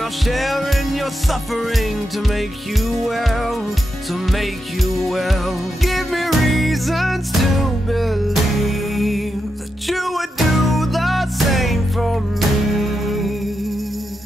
I'll share in your suffering to make you well To make you well. Give me reasons to believe That you would do the same for me.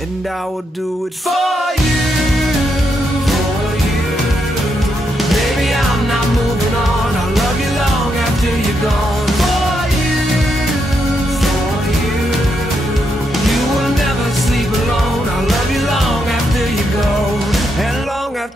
And I will do it for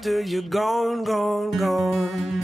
after you're gone, gone, gone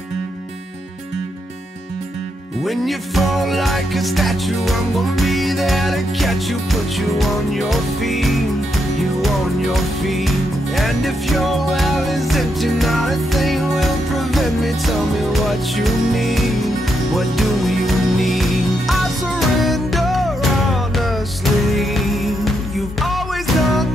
when you fall like a statue, I'm gonna be there to catch you, put you on your feet, you on your feet. And if your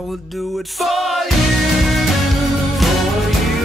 will do it for you. For you.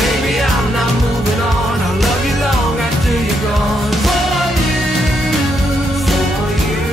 Baby, I'm not moving on. I'll love you long after you're gone. For you, for you.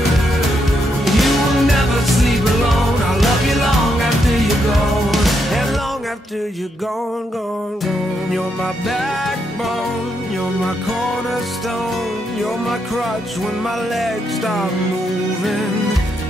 You will never sleep alone. I'll love you long after you're gone. And long after you're gone, gone, gone. You're my backbone. You're my cornerstone. You're my crutch when my legs stop moving.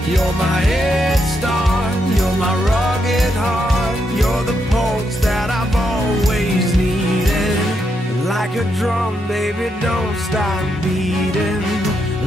You're my head start. You're my rugged heart. You're the pulse that I've always needed. Like a drum, baby, don't stop beating.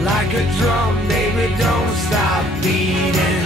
Like a drum, baby, don't stop beating.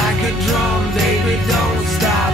Like a drum, baby, don't stop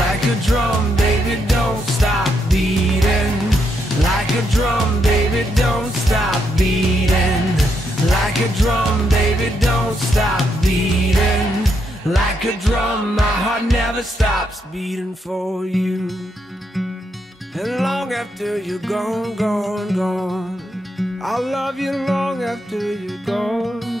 a drum, my heart never stops beating for you. And long after you're gone, gone, gone. I'll love you long after you're gone.